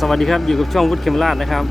สวัสดีครับอยู่กับช่องวุฒิเคมราชนะครับ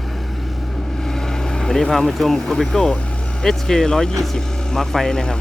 วันนี้พามาชมโกเบโก้ HK 120 มาร์คไฟนะครับ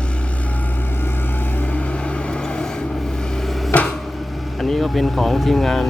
อันนี้ก็เป็นของทีมงาน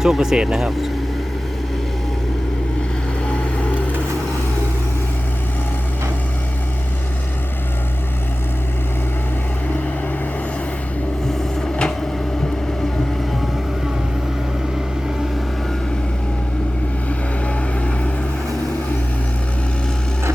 โชคเกษตรนะครับ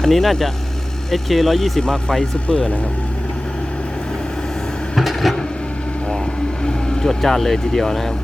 นนี้น่าจะ HK 120 Mark ไฟ Super นะครับจวดจานเลยทีเดียวนะครับ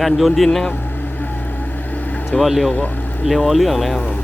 งานโยนดินนะครับถือว่าเร็วก็เร็วเอาเรื่องนะครับผม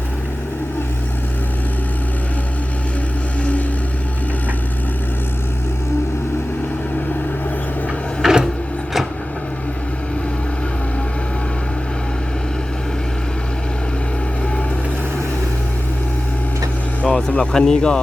ก็สำหรับคันนี้ก็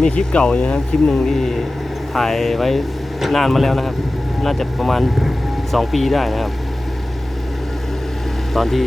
มีคลิปเก่าอยู่นะครับ คลิปหนึ่งที่ถ่ายไว้นานมาแล้วนะครับ น่าจะประมาณ สองปีได้นะครับ ตอนที่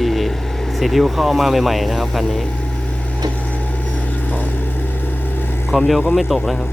เซทิวเข้ามาใหม่ ๆ นะครับคันนี้ความเร็วก็ไม่ตกนะครับ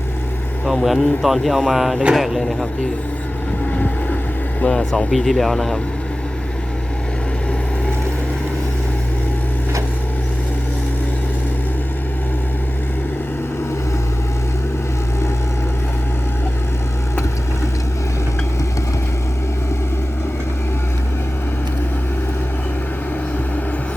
ก็เหมือนตอนที่เอามาแรกๆเลยนะครับ ที่เมื่อสองปีที่แล้วนะครับ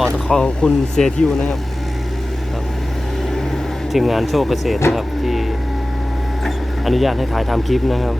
ขอขอบคุณเซทิวนะครับครับทีมงานโชคเกษตรนะครับ ที่อนุญาตให้ถ่ายทำคลิปนะครับ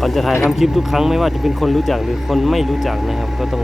ก่อนจะถ่ายทำคลิปทุกครั้งไม่ว่าจะเป็นคนรู้จักหรือคนไม่รู้จักนะครับ ก็ต้อง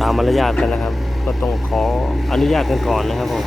ตามมารยาทกันนะครับ ก็ต้องขออนุญาตกันก่อนนะครับผม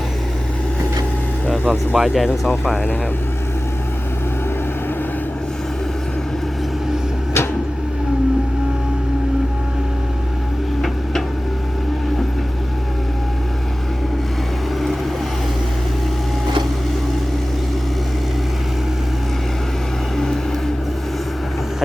ก่อความสบายใจทั้งสองฝ่ายนะครับ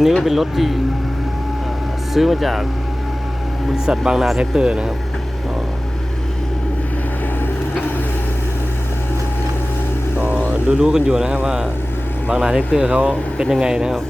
นี้ก็เป็นรถที่ซื้อมาจากบริษัทบางนาแท็กเตอร์นะครับก็รู้ๆกันอยู่นะครับว่าบางนาแท็กเตอร์เขาเป็นยังไงนะครับ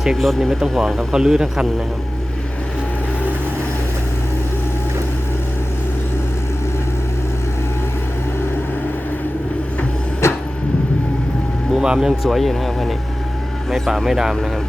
เช็ครถนี่ไม่ต้องห่วงครับเขาลื้อทั้งคันนะครับ วามยังสวยอยู่นะครับคันนี้ ไม่ป่าไม่ดามนะครับ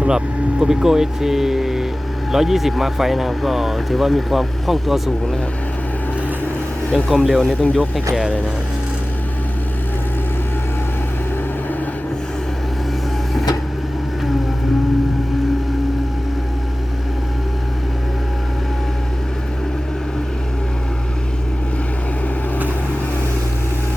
สำ หรับ g o b i g o HK 120 Mark ไฟนะครับ ก็ถือว่ามีความคล่องตัวสูงนะครับเรื่องความเร็วนี่ต้องยกให้แกเลยนะครับ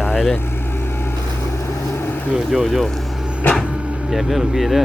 จายเลย โยโยโย แยกเด้อหลวงพี่เด้อ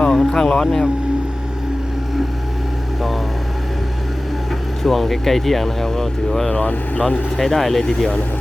ก็ค่อนข้างร้อนนะครับ ก็ช่วงใกล้ๆเที่ยงนะครับ ก็ถือว่าร้อนร้อนใช้ได้เลยทีเดียวนะครับ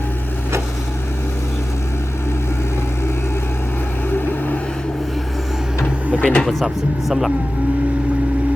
มันเป็นอุปสรรคสำหรับ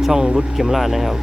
ช่องรุดเกมราดนะครับ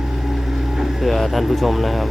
เพื่อท่านผู้ชมนะครับ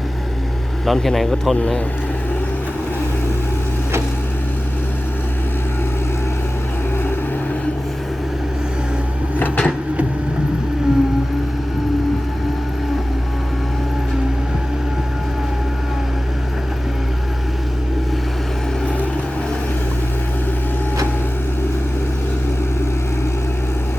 ร้อนแค่ไหนก็ทนนะครับ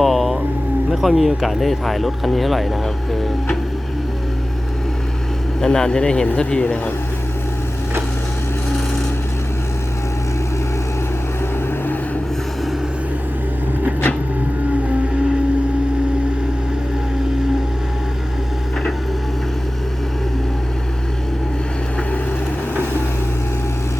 ก็ไม่ ค่อยมีโอกาสได้ถ่ายรถคันนี้เท่าไหร่นะครับคือนานๆจะได้เห็นสักทีนะครับ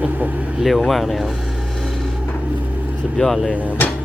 โอ้โหเร็วมากเลยครับ สุดยอดเลยนะครับ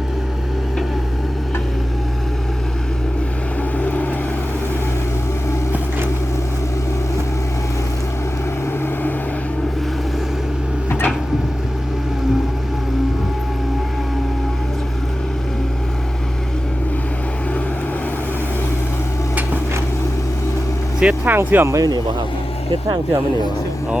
เซตทางเชื่อมไปนี่บ่ครับเซตทางเชื่อมไปนี่บ่ครับอ๋อ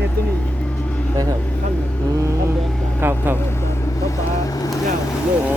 เทศตัวนี้ได้ครับ ข้างอืข้างมแดงครับครับเขาปลาเน่าโลอ๋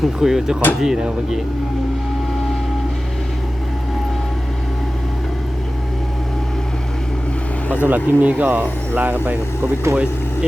กอคุยกับเจ้าของที่นะครับเมื่อกี้ก็สำหรับคลิปนี้ก็ลากันไปกับ g o b i g o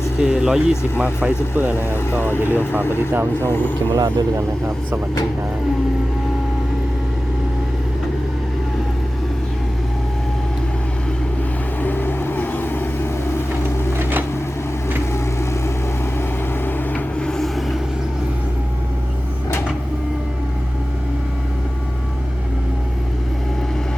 SK 120 Mark 5 Super นะครับ ก็อย่าลืมฝากกดติดตามช่องรุดเคมราด้วยกันนะครับ สวัสดีครับ